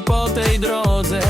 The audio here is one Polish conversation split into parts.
po tej drodze.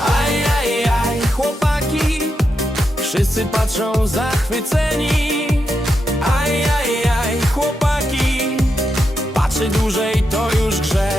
Aj, aj, aj, chłopaki Wszyscy patrzą zachwyceni. Aj, aj, aj, chłopaki Patrzy dłużej, to już grze.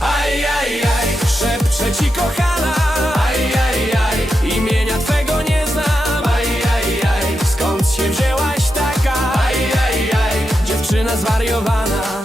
Aj, aj, aj, szepcze ci kochana. Aj, aj, aj, imienia twego nie znam. Aj, aj, aj, skąd się wzięłaś taka? Aj, aj, aj, dziewczyna zwariowana.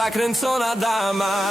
Zakręcona dama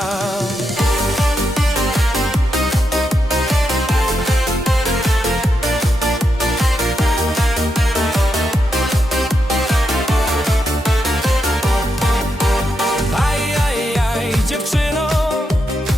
Aj, aj, aj, dziewczyno,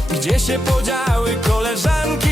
gdzie się podziały koleżanki?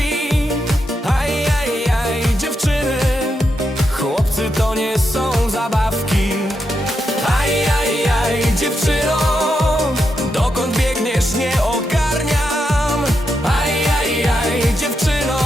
Dokąd biegniesz, nie ogarniam. Aj, aj, aj, dziewczyno,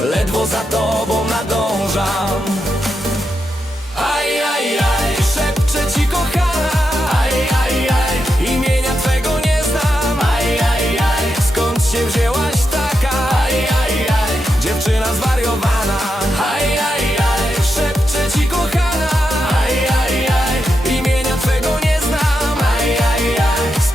ledwo za tobą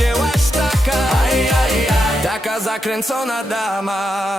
wzięłaś taka Aj, aj, aj, taka zakręcona dama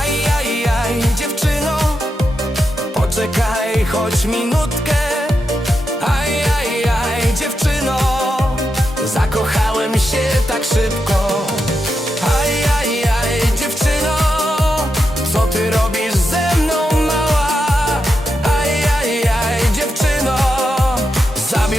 Aj, aj, aj, dziewczyno, poczekaj choć minutkę.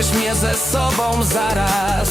Zabierz mnie ze sobą zaraz.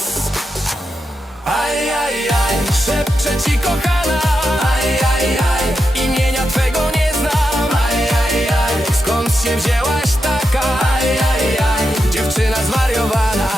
Aj, aj, aj, szepcze ci kochana. Aj, aj, aj, imienia twego nie znam. Aj, aj, aj, skąd się wzięłaś taka? Aj, aj, aj, dziewczyna zwariowana.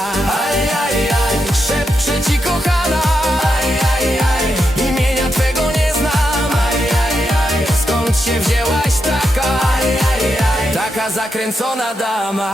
Aj, aj, aj, szepcze ci kochana. Aj, aj, aj, imienia twego nie znam. Aj, aj, aj, skąd się wzięłaś taka? Aj, aj, aj, taka zakręcona dama